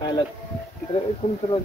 काय लग इकडे कोण सर्व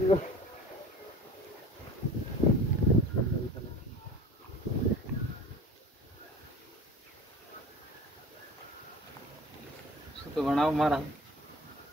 तो बनाओ मारा।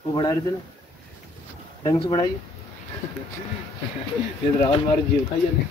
वो बना रहे थे ना? ढंग से बनाइए। ये तो राहुल मारे जीव खाई जाने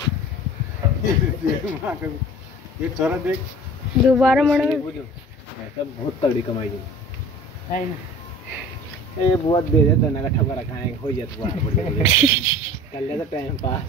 एक छोरा देख। दोबारा मना ऐसा बहुत तगड़ी कमाई है ये बहुत दे देता ना ठगा रखा है हो जाता बुआ बढ़िया बढ़िया कर लेता टाइम पास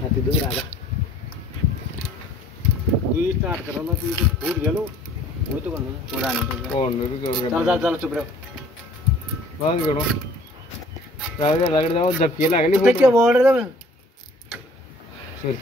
हाथी दूर आगा तू ही स्टार्ट करो ना तू तो फूट चलो वो तो करना पूरा नहीं तो चल चल चल चुप रहो। बंद करो राजा लग जाओ झपकी लागली तो क्या बोल रहे थे? सॉरी।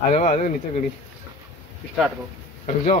आ जाओ आ जाओ नीचे गड़ी स्टार्ट करो। रुक जाओ।